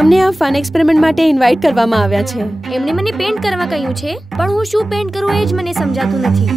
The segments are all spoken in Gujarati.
અમને આ ફન એક્સપેરિમેન્ટ માટે ઇન્વાઇટ કરવામાં આવ્યા છે. એમણે મને પેન્ટ કરવા કહ્યું છે પણ હું શું પેન્ટ કરું એ જ મને સમજાતું નથી.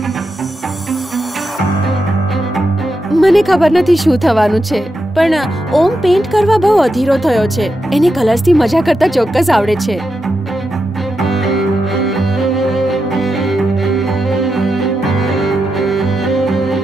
મને ખબર નથી શું થવાનું છે પણ ઓમ પેન્ટ કરવા બહુ અધીરો થયો છે. એને કલર્સથી મજા કરતા ચોક્કસ આવડે છે.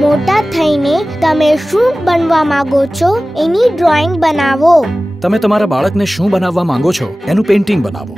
મોટા થઈને તમે શું બનવા માંગો છો? એની ડ્રોઈંગ બનાવો. તમે તમારા બાળકને શું બનાવવા માંગો છો? એનું પેઇન્ટિંગ બનાવો.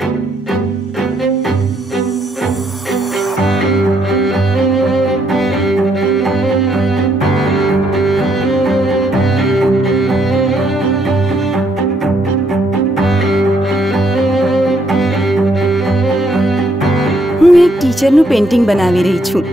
હું એક ટીચરનું પેઇન્ટિંગ બનાવી રહી છું.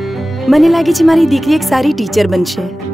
મને લાગે છે મારી દીકરી એક સારી ટીચર બનશે.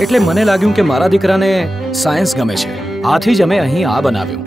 એટલે મને લાગ્યું કે મારા દીકરાને સાયન્સ ગમે છે. આથી જ અમે અહીં આ બનાવ્યું.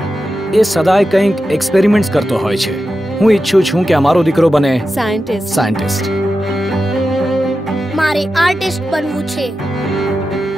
એ સદાય કંઈક એક્સપેરિમેન્ટ્સ કરતો હોય છે. હું ઈચ્છું છું કે અમારો દીકરો બને સાયન્ટિસ્ટ સાયન્ટિસ્ટ. મારે આર્ટિસ્ટ બનવું છે.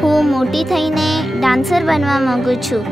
હું મોટી થઈને ડાન્સર બનવા માંગુ છું.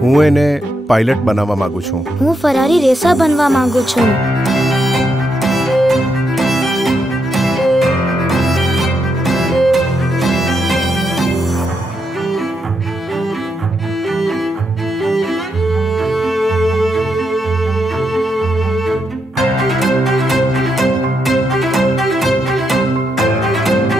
હું એને પાયલટ બનાવવા માંગુ છું. હું ફરારી રેસા બનવા માંગુ છું.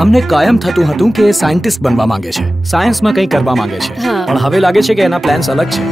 અમને કાયમ થતું હતું કે સાયન્ટિસ્ટ બનવા માંગે છે. સાયન્સમાં કંઈ કરવા માંગે છે. પણ હવે લાગે છે કે એના પ્લાન્સ અલગ છે.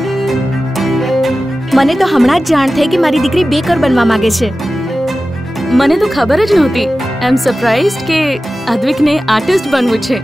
મને તો હમણાં જ જાણ થઈ કે મારી દીકરી બેકર બનવા માંગે છે. મને તો ખબર જ નહોતી. આઈ એમ સરપ્રાઇઝ કે અદ્વિકને આર્ટિસ્ટ બનવું છે.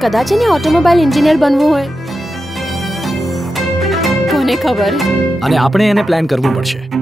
કદાચ એને ઓટોમોબાઈલ એન્જિનિયર બનવું હોય. કોને ખબર? અને આપણે એને પ્લાન કરવું પડશે.